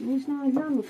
Мені ж треба глянути.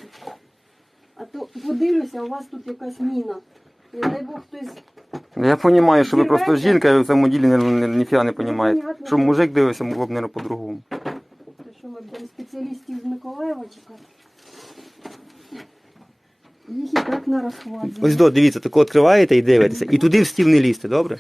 А то подивлюся, у вас тут якась міна. Не дай Бог хтось. Я розумію, що ви просто жінка і в цьому ділі ні- ні- ніфіга не розумієте. Щоб мужик дивився, могло б не по-другому. То що ми будемо спеціалістів з Миколаєва чекати. Їх і так на розхват. Ось до, дивіться, тако відкриваєте і дивитеся. І туди в стіл не лізьте, добре?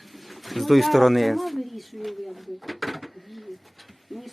З тої сторони. Мені ж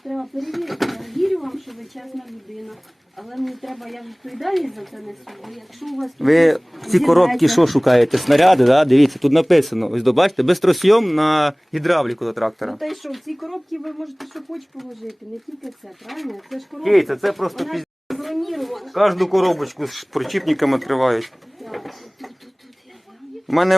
треба перевірити. Я вірю вам, що ви чесна людина. Але мені треба, я відповідальність за це несу. Бо якщо у вас тут Ви ці зірветься- коробки що шукаєте? Снаряди, да? Дивіться, тут написано. Ось до, бачите, безтросйом на гідравліку до Ну трактора. та й що, в ці коробки ви можете що хоч положити, не тільки це, правильно? Це ж коробка. Кейця, це просто Вона ж бронірована. Кожну коробочку з причіпниками відкривають. Так, тут, тут, тут. У мене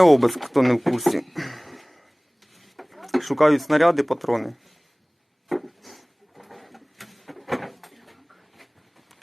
обиск, хто не в курсі. Шукають снаряди, патрони.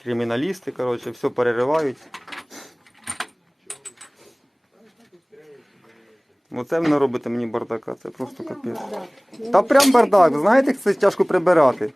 Криміналісти, коротше, все переривають. Оце ви робите мені бардака, це просто капець. Та прям бардак, знаєте, це тяжко прибирати.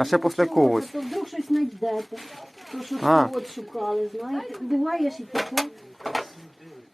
А ще після когось. То вдруг щось знайдете. То, що А. от шукали, знаєте. Буває ж і таке.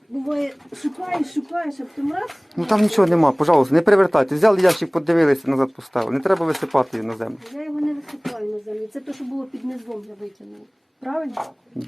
Буває, шукаєш, шукаєш, а потім раз. Ну там нічого нема, пожалуйста, не перевертайте. Взяли ящик, подивилися, назад поставили. Не треба висипати її на землю. Я його не висипаю на землю. Це те, що було під низом, я витягнула. Правильно? Я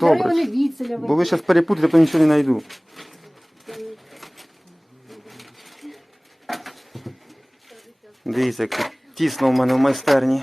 його Добре. не віцеля Бо ви витягнула. зараз перепутаєте, то нічого не знайду. Дивіться, як тут тісно в мене в майстерні.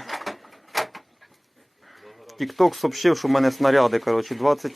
Тікток сообщив, що в мене снаряди, коротше, 20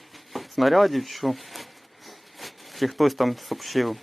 снарядів, що. Чи хтось там сообщив.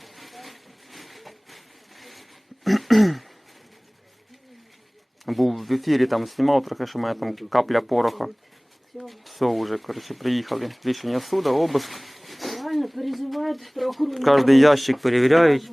Був в ефірі, там знімав трохи, що в мене там капля пороха. Все, вже, коротше, приїхали. Рішення суда, обиск. Кожний ящик перевіряють.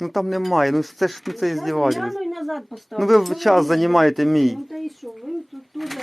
Ну там немає, ну це ж тут це іздівательство. назад. Ну ви Що час ви займаєте мій. Ну та і що, ви тут дуже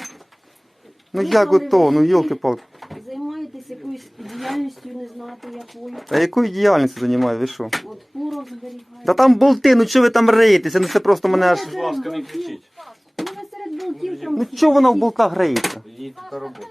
Ну як ото, ну йолки-палки. займаєтесь якоюсь діяльністю, не знати якою. А якою діяльністю займаєте, ви що? От порох зберігаєте. Та там болти, ну чого ви там риєтеся? Ну це просто мене аж. Будь ласка, не кричіть. Ну ви серед болтів там... Ну чого вона в болтах греється? Їй така робота.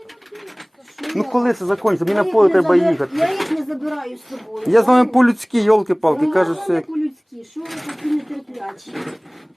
Ну коли це закінчиться? Мені на поле треба їхати. Я їх не забираю з собою. Я з вами по-людськи, йолки-палки, Ну, кажу я все. Не по-людськи. Що ви такі нетерплячі?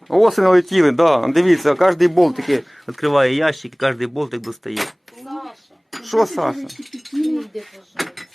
Осені летіли, да. Дивіться, кожен болтик відкриває ящик, і кожен болтик достає. Саша. Що, Саша? Йди,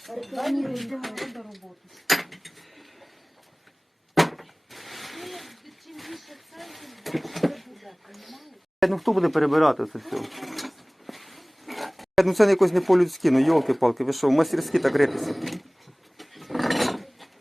Рекламируйте. Ну хто буде перебирати це все? Ну це якось не по-людськи, ну йолки-палки, ви що, в мастерські так ритися.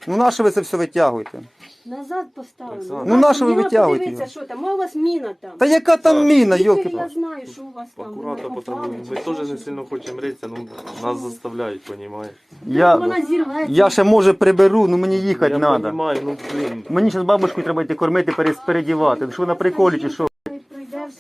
Ну на що ви це все витягуєте? Назад поставимо. Ну, на що ви витягуєте Подивіться, його? що там. А у вас міна там. Та яка там міна, йолки я знаю, що у вас там. Акуратно, Вона тому попала, ми теж не сильно хочемо ритися, ну нас заставляють, понімаєш? Я, Вона зірветься. я ще може приберу, ну мені їхати Я треба. понімаю, ну блін. Мені ще з бабушкою треба йти кормити, перес- передівати. Що на приколі чи що?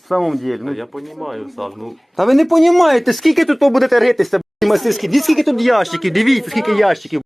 В самому ділі. Ну, Ну, я понімаю, Саш, ну та ви не розумієте, скільки тут будете ритися, б***ь, мастерські? Дивіться, скільки тут ящиків, дивіться, скільки ящиків.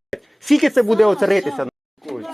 Скільки це буде оце ритися? нахуй?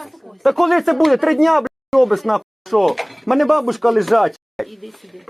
Та коли це буде? Три дня, блядь, обис, нахуй, що? В мене бабушка лежать. Іди сюди.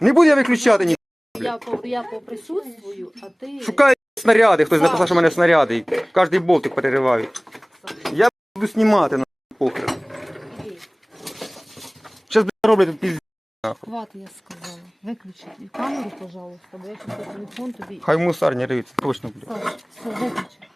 Не буду я виключати ні. Я, по- я поприсутствую, а ти... Шукаю снаряди, хтось написав, що в мене снаряди. і Кожний болтик переривають. Я буду знімати на похер. Іди. Щас блядь, роблять тут. Хват, я сказала. Виключи і камеру, пожалуйста, бо я через телефон тобі... Хай в мусарні риються, точно, блядь. Саш, все, виключи.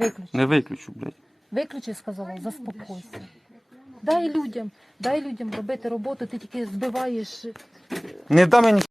Виключи. Не виключу, блядь. Виключи, сказала, заспокойся. Дай людям, дай людям робити роботу, ти тільки збиваєш... Не дам мені